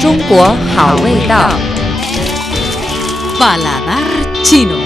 中国好味道。 Paladar chino.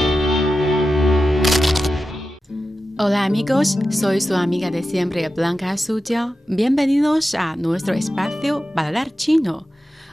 Hola amigos, soy su amiga de siempre Blanca Suyao. Bienvenidos a nuestro espacio Paladar chino.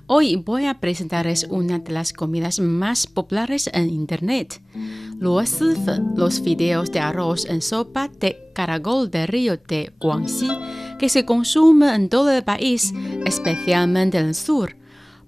Hoy voy a presentarles una de las comidas más populares en internet. Los los fideos de arroz en sopa de caracol de río de Guangxi, que se consume en todo el país, especialmente en el sur.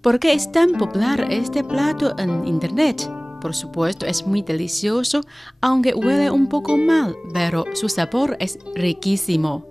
¿Por qué es tan popular este plato en internet? Por supuesto, es muy delicioso, aunque huele un poco mal, pero su sabor es riquísimo.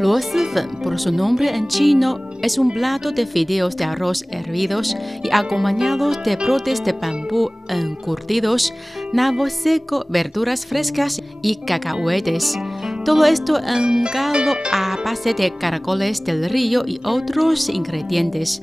Luo Sifen, por su nombre en chino, es un plato de fideos de arroz hervidos y acompañados de brotes de bambú encurtidos, nabo seco, verduras frescas y cacahuetes. Todo esto en caldo a base de caracoles del río y otros ingredientes.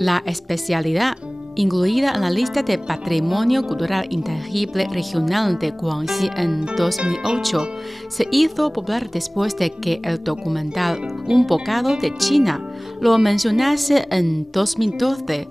La especialidad incluida en la lista de Patrimonio Cultural Intangible Regional de Guangxi en 2008, se hizo popular después de que el documental Un bocado de China lo mencionase en 2012.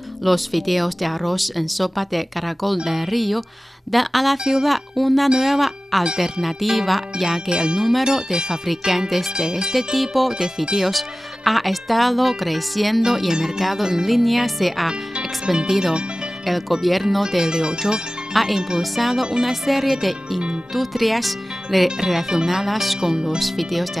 Los fideos de arroz en sopa de caracol del río dan a la ciudad una nueva alternativa ya que el número de fabricantes de este tipo de fideos ha estado creciendo y el mercado en línea se ha expandido. El gobierno de Liuzhou ha impulsado una serie de industrias relacionadas con los fideos de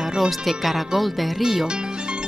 arroz de caracol de río.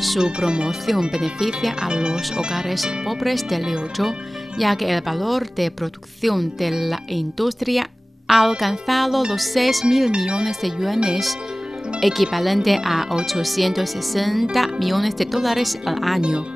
Su promoción beneficia a los hogares pobres de Liuzhou, ya que el valor de producción de la industria ha alcanzado los 6 mil millones de yuanes, equivalente a 860 millones de dólares al año.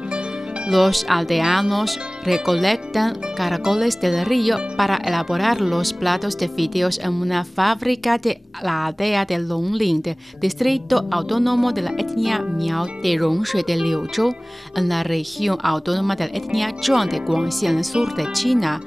Los aldeanos recolectan caracoles del río para elaborar los platos de fideos en una fábrica de la aldea de Longling, distrito autónomo de la etnia Miao de Rongshui de Liuzhou, en la región autónoma de la etnia Zhuang de Guangxi, en el sur de China.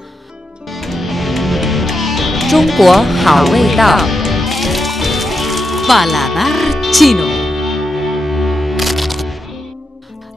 Paladar chino.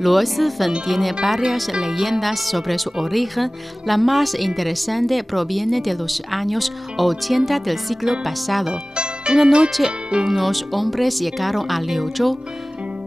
Luo Sifen tiene varias leyendas sobre su origen. La más interesante proviene de los años 80 del siglo pasado. Una noche, unos hombres llegaron a Liuzhou.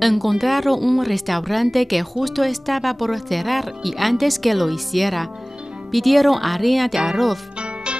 Encontraron un restaurante que justo estaba por cerrar y antes que lo hiciera, pidieron harina de arroz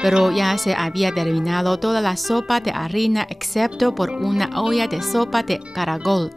pero ya se había terminado toda la sopa de harina excepto por una olla de sopa de caracol.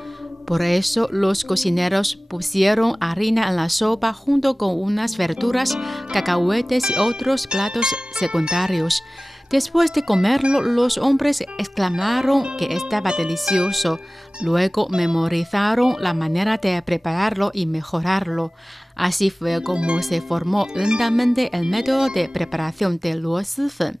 Por eso los cocineros pusieron harina en la sopa junto con unas verduras, cacahuetes y otros platos secundarios. Después de comerlo, los hombres exclamaron que estaba delicioso. Luego memorizaron la manera de prepararlo y mejorarlo. Así fue como se formó lentamente el método de preparación de luo Sifen.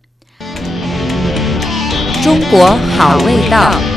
中国好味道。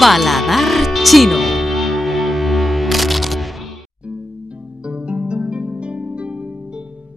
Paladar chino.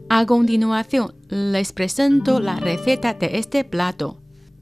A continuación, les presento la receta de este plato.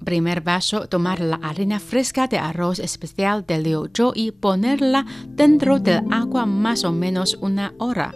Primer paso, tomar la harina fresca de arroz especial de Liuzhou y ponerla dentro del agua más o menos una hora.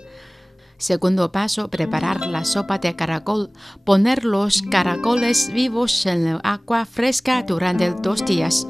Segundo paso, preparar la sopa de caracol. Poner los caracoles vivos en el agua fresca durante dos días.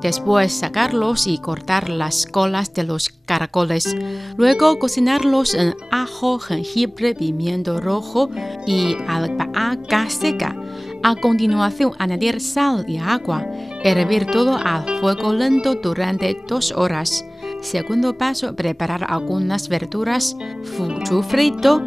Después sacarlos y cortar las colas de los caracoles. Luego cocinarlos en ajo, jengibre, pimiento rojo y albahaca seca. A continuación, añadir sal y agua. Hervir todo a fuego lento durante dos horas. Segundo paso, preparar algunas verduras, fuchu frito,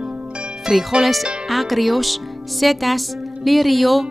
frijoles agrios, setas, lirio,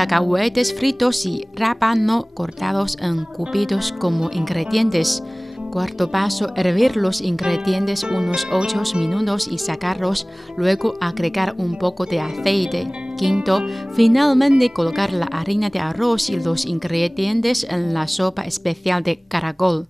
cacahuetes fritos y rábano cortados en cubitos como ingredientes. Cuarto paso, hervir los ingredientes unos 8 minutos y sacarlos, luego agregar un poco de aceite. Quinto, finalmente colocar la harina de arroz y los ingredientes en la sopa especial de caracol.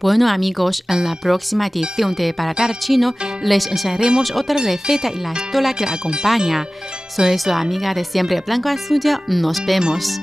Bueno amigos, en la próxima edición de Paladar Chino les enseñaremos otra receta y la historia que la acompaña. Soy su amiga de siempre Blanca Suya, nos vemos.